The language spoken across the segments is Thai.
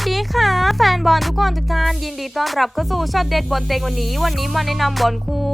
สดีค่ะ แฟนบอลทุกคนทุกท่านยินดีต้อนรับเข้าสู่ช็อตเด็ดบอลเตงวันนี้ วันนี้มาแนะนำบอลคู่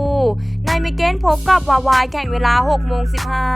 ายเมเกนพบกับวาวายแข่งเวลา6โมง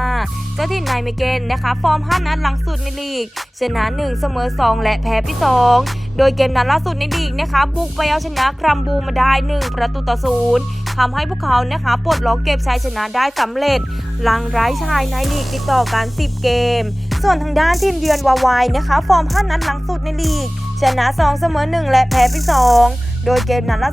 15 เจ้าถิ่นนายเมเกนนะคะ ฟอร์ม 5 นัดหลังสุดในลีก ชนะ 1 เสมอ 2 และแพ้ไป2โดยเกมนัดล่าสุดในลีกนะคะ บุกไปเอาชนะครัมบูมาได้ 1 ประตูต่อศูนย์ทำให้พวกเขานะคะปลดล็อกเก็บชัยชนะได้สำเร็จ หลังไร้ชายในลีกติดต่อกัน 10 เกม ส่วนทางด้านทีมเยือนวาวายนะคะ ฟอร์ม 5 นัดหลังสุดในลีก ชนะ 2 เสมอ 1 และแพ้ไป2 โดยเกมนัดล่า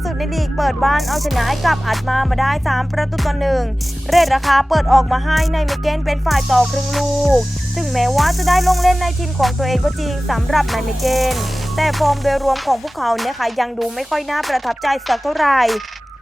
สุดในลีกเปิดบ้านเอาชนะให้กับอัดมามาได้ 3 ประตูต่อหนึ่งเรทราคาเปิดออกมาให้ในเมเกนเป็นฝ่ายต่อครึ่งลูก ถึงแม้ว่าจะได้ลงเล่นในทีมของตัวเองก็จริงสำหรับนายเมเกนแต่ฟอร์มโดยรวมของพวกเขาเนี่ยค่ะยังดูไม่ค่อยน่าประทับใจสักเท่าไหร่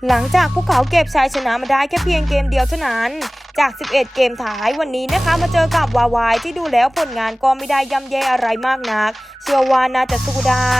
หลังจากพวกเขาเก็บชัยชนะมาได้แค่เพียงเกมเดียวเท่านั้น จาก 11 เกมท้ายวันนี้นะคะมาเจอกับวาวายที่ดูแล้วผลงานก็ไม่ได้ย่ำแย่อะไรมากนัก เชื่อว่าน่าจะสู้ได้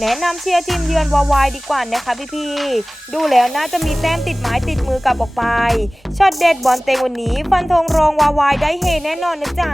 แนะนำเชียร์ทีมเยือนวาวายดีกว่านะคะพี่ๆ ดูแล้วน่าจะมีแต้มติดไม้ติดมือกลับออกไปช็อตเด็ดบอลเตงวันนี้ฟันธงรองวาวายได้เฮแน่นอนนะจ๊ะ